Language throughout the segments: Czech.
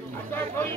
Thank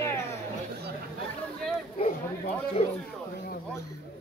you.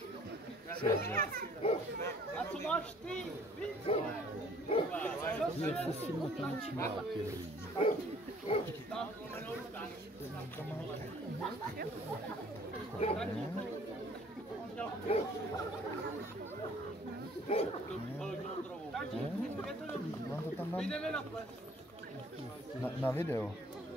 Na, na video.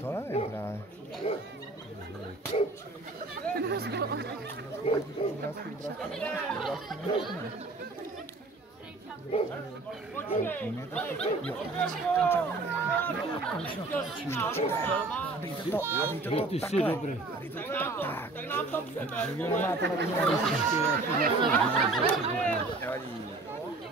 To nevím právě. Eu dobré.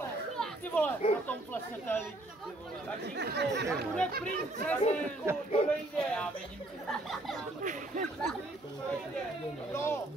Tak Ty vole, na tom plese to je lidi. Tatínku, bude princeze, to nejde. Já vidím, No.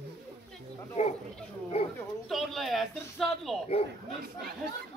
Tohle je zrcadlo. My jsme hezký.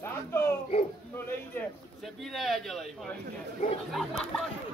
Táto, to nejde. Přebírej a dělej. vole.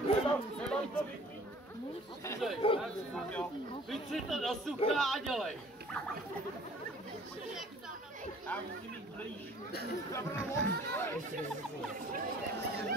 Nemám, nemám to vypít. Vytři to do sucha a dělej.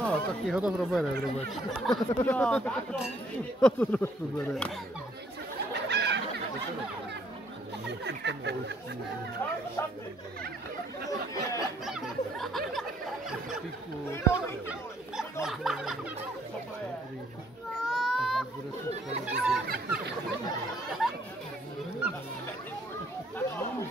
No, taky ho to probere, Robert. ho to trošku probere.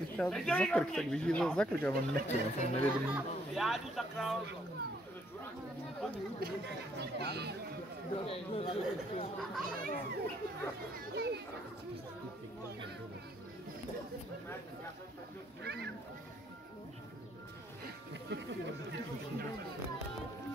Ich chtěl zakrk, tak vidí wie zakrk, ale on nechce, on se nevydrží. Já jdu za královou. Thank you.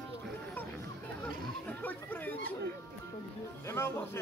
Nossa,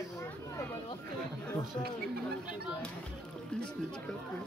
de café.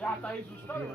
Já tá aí assustando.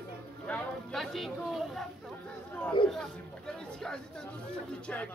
Tá Tatínku, Který schází tento sedíček?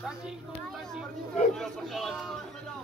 tatínku, tatínku.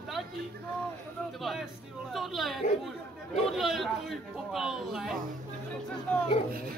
Tatínku, to byl ples, ty vole. Tohle je tvůj, tohle je tvůj popel, ne? Ty princezo,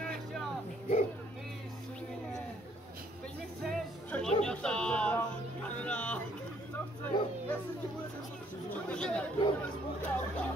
nechtěla. Ty svině. Teď mi chceš. Loďata. Ano. Co chceš? Já se ti budu Nebo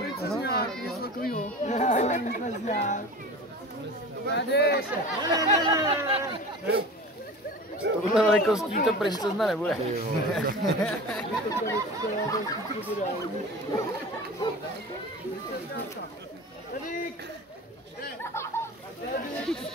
Princezňák, něco takového. Tohle velikostí to princezna nebude.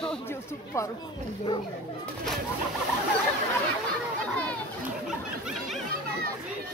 Hodil tu paru. Taky. Čepice! Děcku!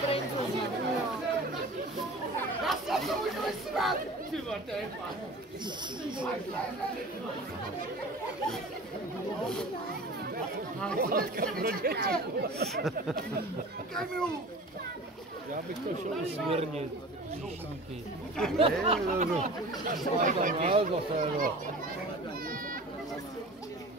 Prendo. To to. To! Já si, já si to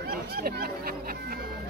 zamáčám. A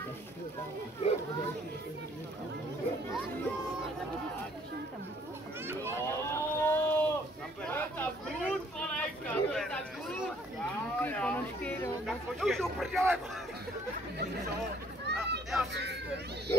a dál, a dál, a dál. A co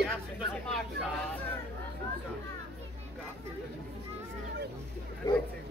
povídám, že to nedá. A já ti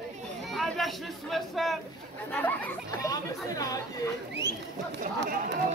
A našli jsme se. Máme se rádi. Zachraň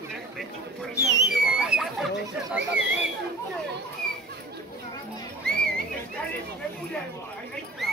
tu čepici.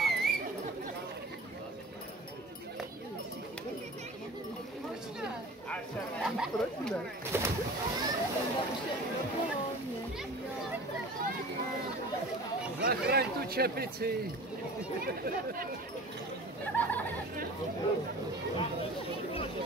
Захрань тут чапицы.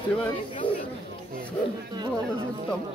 Сивер. Була лежить там.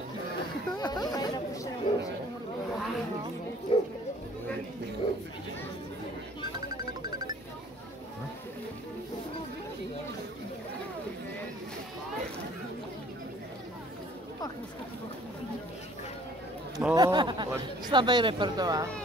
Slaveira perdoar.